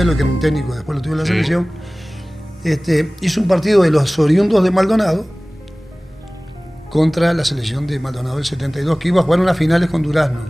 Velo, que era un técnico, después lo tuve en la selección, este, hizo un partido de los oriundos de Maldonado contra la selección de Maldonado del 72, que iba a jugar unas finales con Durazno.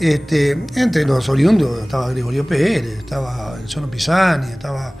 Este, entre los oriundos estaba Gregorio Pérez, estaba el Sono Pisani, estaba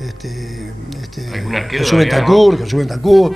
este, este, ¿Algún arquero Jesús Bentancur, Jesús Bentancur,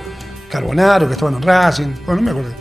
Carbonaro, que estaban en Racing, bueno, no me acuerdo.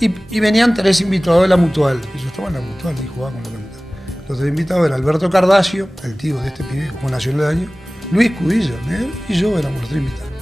Y, y venían tres invitados de la Mutual, y yo estaba en la Mutual y jugaba con la camiseta. Los tres invitados eran Alberto Cardasio, el tío de este pibe, fue nacional de año, Luis Cudilla, ¿eh? y yo éramos los tres invitados.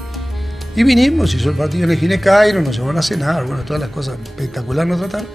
Y vinimos, hizo el partido en el Gine Cairo, nos llevaron a cenar, bueno, todas las cosas espectaculares nos trataron.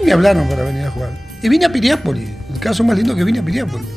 Y me hablaron para venir a jugar. Y vine a Piriápolis, el caso más lindo que vine a Piriápolis.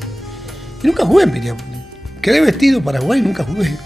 Y nunca jugué en Piriápolis. Quedé vestido Paraguay y nunca jugué.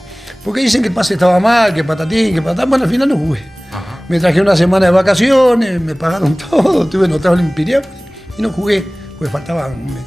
Porque dicen que el pase estaba mal, que patatín, que patatán. Bueno, al final no jugué. Ajá. Me traje una semana de vacaciones, me pagaron todo, estuve notable en Piriápolis y no jugué, porque faltaba un mes.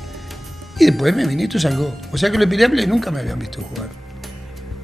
Y después me vine a Ituzaingó. O sea que los Piriápolis nunca me habían visto jugar.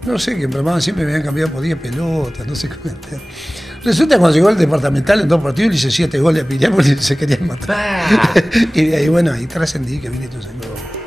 No sé, que en Brahman siempre me habían cambiado por 10 pelotas, no sé cómo. Resulta que cuando llegó el departamental en dos partidos le hice 7 goles a Piriápolis y se querían matar. Ah. y de ahí, bueno, ahí trascendí que vine a Ituzaingó.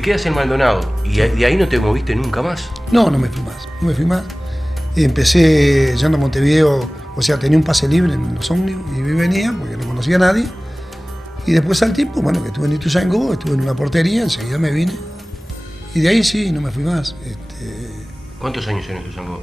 Te quedas en Maldonado y de ahí no te moviste nunca más. No, no me fui más, no me fui más. Empecé yendo a Montevideo, o sea, tenía un pase libre en los ómnibus y venía porque no conocía a nadie. Y después al tiempo, bueno, que estuve en Ituzaingó, estuve en una portería, enseguida me vine. Y de ahí sí, no me fui más. Este, ¿Cuántos años en Ituzaingó?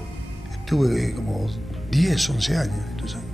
estuve como 10, 11 años en Ituzaingó.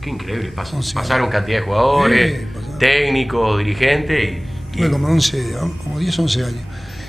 Qué increíble. pas- pasaron cantidad de jugadores, Sí, pasaron. técnicos, dirigentes y- Tuve como 11, como 10, 11 años.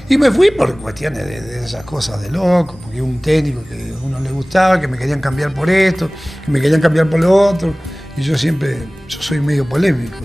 Y me fui por cuestiones de, de esas cosas de loco, porque un técnico que a uno le gustaba, que me querían cambiar por esto, que me querían cambiar por lo otro. Y yo siempre, yo soy medio polémico.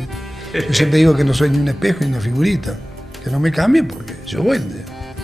¿eh? Yo siempre digo que no soy ni un espejo ni una figurita. Que no me cambien porque yo de-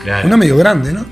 Claro. Uno medio grande, ¿no?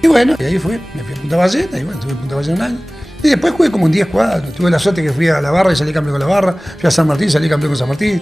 Y bueno, y ahí fue, me fui a Punta Ballena, y bueno, estuve en Punta Ballena un año. Y después jugué como en 10 cuadros. Tuve la suerte que fui a la barra y salí campeón con la barra. Fui a San Martín, salí campeón con San Martín,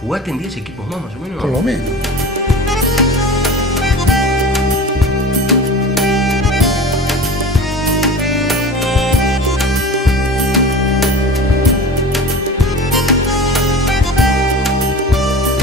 ¿Jugaste en 10 equipos más, más o menos? por lo menos.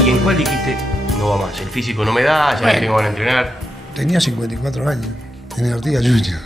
¿Y en cuál dijiste, no va más, el físico no me da, ya Bueno. no tengo de entrenar? Tenía 54 años en el Artigas Junior.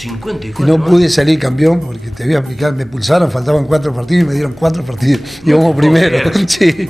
54 Y no pude salir campeón porque te voy a explicar, me pulsaron, faltaban cuatro partidos y me dieron cuatro partidos. Y vamos puedo primero. Sí.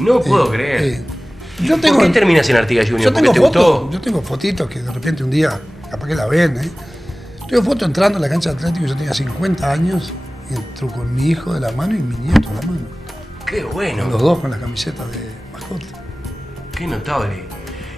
No puedo Eh, creer. eh. ¿Y Yo ¿Por qué terminas en Artigas Junior? yo ¿Porque tengo te fotos, gustó? yo tengo fotitos que de repente un día, capaz que la ven, ¿eh? Tengo fotos entrando a la cancha de Atlético, yo tenía 50 años, y entro con mi hijo de la mano y mi nieto de la mano. Qué bueno, Los dos con la camiseta de mascota. qué notable.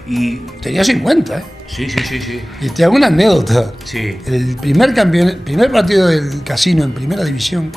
Y Tenía 50, ¿eh? Sí, sí, sí, sí. Y te hago una anécdota. Sí. El primer, campeón, primer partido del casino en primera división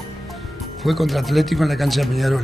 fue contra Atlético en la cancha de Peñarol.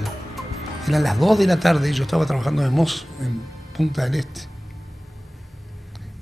Eran las 2 de la tarde y yo estaba trabajando de mozo en Punta del Este.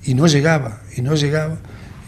Y no llegaba, y no llegaba.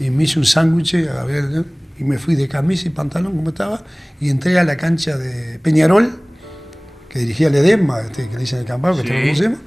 Y me hice un sándwich agarré el- y me fui de camisa y pantalón como estaba y entré a la cancha de Peñarol, que dirigía el Edema, este, que le dicen el campado, que Sí. conocemos.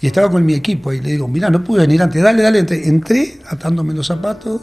Y estaba con mi equipo y le digo, mira, no pude venir antes, dale, dale. Entré, entré atándome los zapatos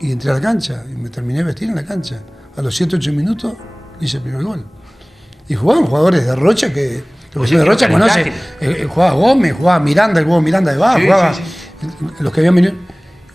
y entré a la cancha y me terminé de vestir en la cancha. A los 7, 8 minutos hice el primer gol. Y jugaban jugadores de Rocha que, que de Rocha conoce. Eh, eh, jugaba Gómez, jugaba Miranda, el huevo Miranda de Baja, Sí, jugaba sí, los que habían venido.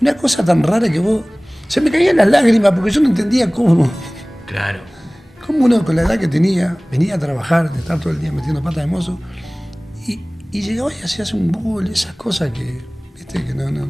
Una cosa tan rara que vos. Se me caían las lágrimas porque yo no entendía cómo. Claro. Cómo uno con la edad que tenía venía a trabajar, de estar todo el día metiendo pata de mozo, y, y llegaba y hacías un gol, esas cosas que, viste, que no, no.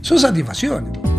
Son satisfacciones.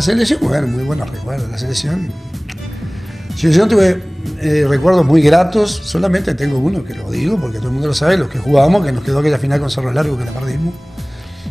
La selección? Bueno, muy buenos recuerdos. La selección. Si yo tuve eh, recuerdos muy gratos, solamente tengo uno que lo digo porque todo el mundo lo sabe, los que jugábamos, que nos quedó aquella final con Cerro Largo que la perdimos.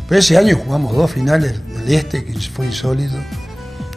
Pero ese año jugamos dos finales del Este, que fue insólito.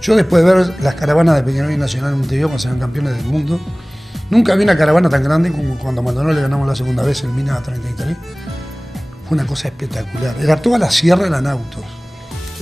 Yo después de ver las caravanas de Peñarol y Nacional en Montevideo cuando sean campeones del mundo, nunca vi una caravana tan grande como cuando a Maldonado le ganamos la segunda vez en Mina 33. Fue una cosa espectacular. Era toda la sierra eran autos.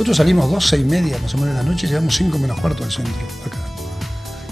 Nosotros salimos dos, seis y media más o menos de la noche llegamos cinco menos cuarto al centro, acá.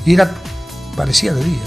Y era, parecía de día.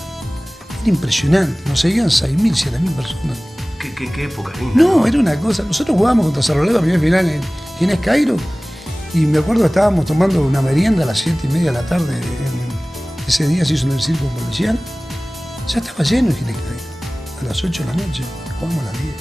Era impresionante. Nos seguían 6.000, 7.000 personas. ¿Qué, qué, qué época linda? No, era una cosa. Nosotros jugábamos contra Cerro Largo, primer final en Ginés Cairo. Y me acuerdo que estábamos tomando una merienda a las 7 y media de la tarde. en- ese día se hizo en el circo policial. Ya estaba lleno en Ginés Cairo. A las 8 de la noche. Jugamos a las 10.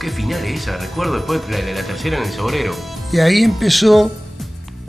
Qué final esa, recuerdo después la, la, la tercera en el Sobrero. Y ahí empezó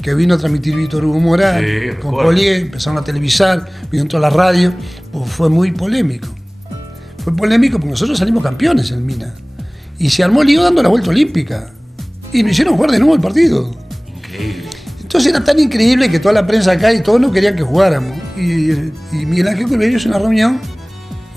que vino a transmitir Víctor Hugo Morán Sí, con. Polié, empezaron a televisar, vino entró a la radio, pues fue muy polémico. Fue polémico porque nosotros salimos campeones en Mina. Y se armó el lío dando la vuelta olímpica. Y nos hicieron jugar de nuevo el partido. Increíble. Entonces era tan increíble que toda la prensa acá y todos no querían que jugáramos. Y, y Miguel Ángel Colmerio hizo una reunión,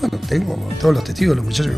bueno, tengo todos los testigos, los muchachos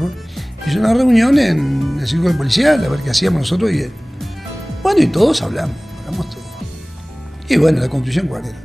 que hizo una reunión en el circo policial a ver qué hacíamos nosotros. Y, bueno, y todos hablamos, hablamos todos. Y bueno, la conclusión cuál era.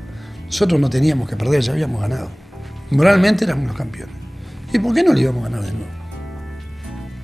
Nosotros no teníamos que perder, ya habíamos ganado. Moralmente éramos los campeones. ¿Y por qué no le íbamos a ganar de nuevo?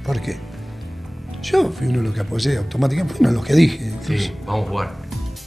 ¿Por qué? Yo fui uno de los que apoyé automáticamente, fui uno de los que dije. incluso. Sí, vamos a jugar.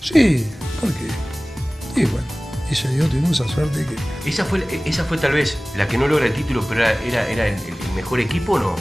Sí, porque. Y bueno, y se dio, tuvimos esa suerte que. Esa fue, esa fue tal vez la que no logra el título, pero era, era, era el, el mejor equipo o no?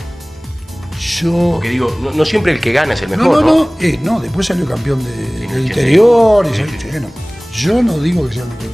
Yo. Porque digo, no, no siempre el que gana es el mejor, no, ¿no? no, eh, no, después salió campeón de- del interior. Y salió- sí. sí, no. Yo no digo que sea el mejor.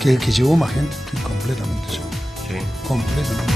Que el que llevó más gente, estoy completamente seguro. Sí. Completamente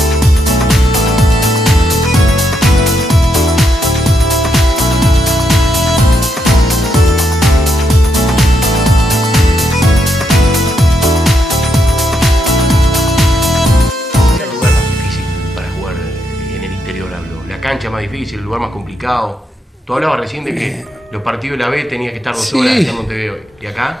cancha más difícil, el lugar más complicado. Tú hablabas recién de que los partidos de la B tenías que estar dos Sí. horas en Montevideo. ¿Y acá?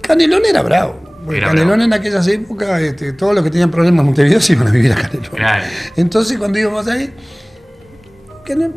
Canelón era bravo. Porque Era Canelón bravo. en aquellas épocas, este, todos los que tenían problemas en Montevideo se iban a vivir a Canelón. Claro. Entonces cuando íbamos ahí,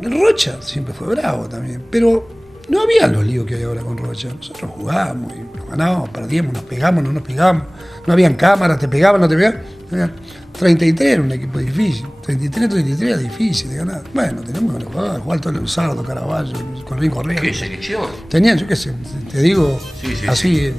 Rocha siempre fue bravo también. Pero no había los líos que hay ahora con Rocha. Nosotros jugábamos, y nos ganábamos, perdíamos, nos pegamos, no nos pegamos. No habían cámaras, te pegaban, no te pegaban. Había 33 era un equipo difícil. 33, 33 era difícil de ganar. Bueno, teníamos jugar todo el Sardo, Caraballo, con Rin Correa. ¿Qué selección? Tenían, yo qué sé, te digo, Sí, sí, así, eh,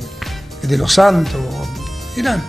de los santos, eran,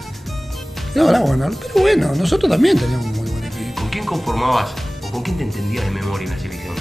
era bravo ganar, pero bueno, nosotros también teníamos un muy buen equipo. ¿Con quién conformabas o con quién te entendías de memoria en la selección?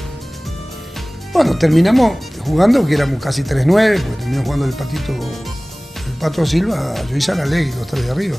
Bueno, terminamos jugando, que éramos casi 3-9, porque terminó jugando el patito, el pato Silva, Luis Aralegui, los tres de arriba.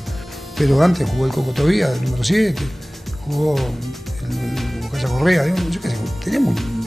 Pero antes jugó el Coco Tobía, el número 7, jugó el, el Bocaya Correa, digamos, yo qué sé, teníamos un,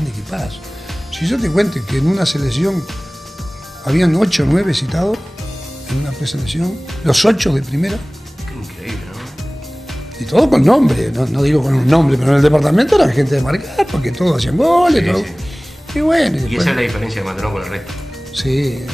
un equipazo. Si yo te cuento que en una selección habían 8 o 9 citados, en una preselección, los 8 de primera, Qué increíble, ¿no? y todo con nombre, no, no digo con un nombre, pero en el departamento eran gente de marcar, porque todos hacían goles, Sí, todo. sí. Y bueno, y Y después- esa es la diferencia de Maldonado con el resto. Sí.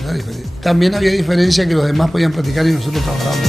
También había diferencia que los demás podían practicar y nosotros trabajábamos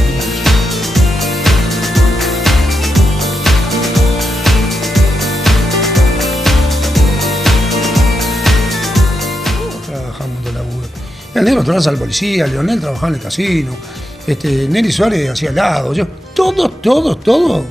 Trabajamos de laburo. El negro trabaja al policía, Leonel trabajaba en el casino, este, Nelly Suárez hacía helado, yo, todos, todos, todos,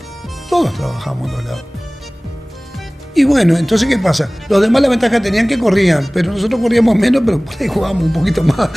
todos trabajamos de lado. Y bueno, entonces ¿qué pasa? Los demás la ventaja tenían que corrían, pero nosotros corríamos menos, pero por ahí jugábamos un poquito más.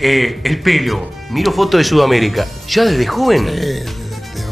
Eh, el pelo. Miro fotos de Sudamérica. Ya desde joven. Eh,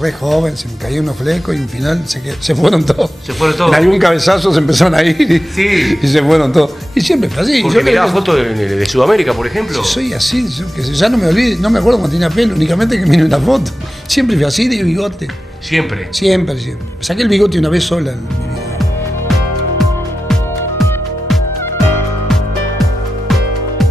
re joven, se me caían unos flecos y al final se, fueron todos. Se fueron todos. En algún cabezazo se empezaron a ir y, Sí. y se fueron todos. Y siempre fue así. Porque Yo miraba fotos de, de- de Sudamérica, por ejemplo. Soy así, yo que ya no me olvido, no me acuerdo cuando tenía pelo, únicamente que miré una foto. Siempre fui así de bigote. Siempre. Siempre, siempre. Saqué el bigote una vez sola en mi vida.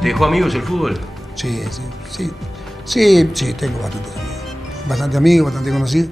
¿Te dejó amigos el fútbol? Sí, sí, sí. Sí, sí, tengo bastantes amigos. Bastante amigos, bastante conocidos.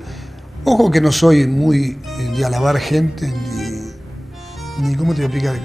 Ojo que no soy muy eh, de alabar gente, ni, ni cómo te voy a explicar.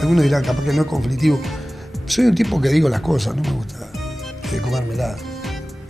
Algunos dirán capaz que no es conflictivo. Soy un tipo que digo las cosas, no me gusta eh, comérmela.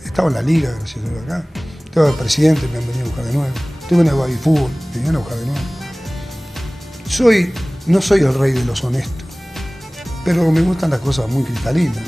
Estaba en la liga, gracias a Dios, acá. Estaba el presidente, me han venido a buscar de nuevo. Estuve en el Baby Fútbol, me vinieron a buscar de nuevo. Soy, no soy el rey de los honestos, pero me gustan las cosas muy cristalinas,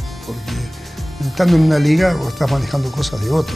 estando en una liga vos estás manejando cosas de otro.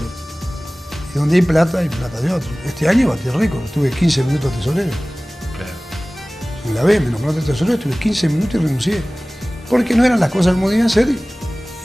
Y donde hay plata, hay plata de otro. Este año batí récord, estuve 15 minutos tesorero. Claro. En la B, me nombraste tesorero, estuve 15 minutos y renuncié. Porque no eran las cosas como debían ser.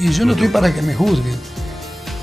Y yo no estoy para que me juzguen.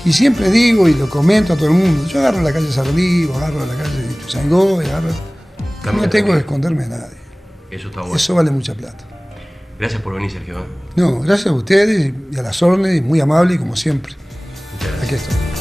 Y siempre digo y lo comento a todo el mundo, yo agarro la calle Sardivo, agarro la calle Ituzaingó, agarro... Camina no tengo que esconderme de nadie. Eso está bueno. Eso vale mucha plata. Gracias por venir, Sergio. ¿eh? No, gracias a ustedes y a las órdenes, muy amable y como siempre. Muchas gracias. Aquí estoy.